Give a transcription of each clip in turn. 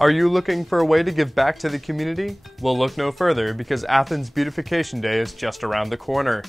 Are you looking for a way to give back to the community? Well, look no further because Athens Beautification Day is just around the corner.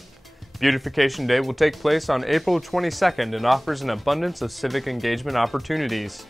Beautification Day will take place on April 22nd and offers an abundance of civic engagement opportunities.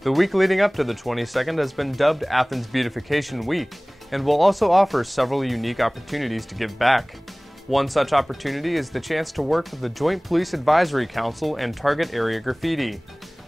The week leading up to the 22nd has been dubbed Athens Beautification Week and will also offer several unique opportunities to give back. One such opportunity is the chance to work with the Joint Police Advisory Council and target area graffiti.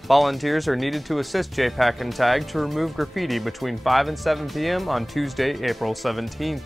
Volunteers are needed to assist JPAC and TAG to remove graffiti between 5 and 7 p.m. on Tuesday, April 17th.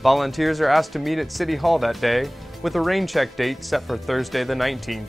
Volunteers are asked to meet at City Hall that day, with a rain check date set for Thursday the 19th.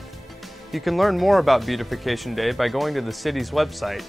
You can learn more about Beautification Day by going to the city's website.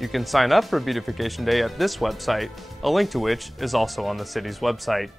You can sign up for Beautification Day at this website, a link to which is also on the city's website.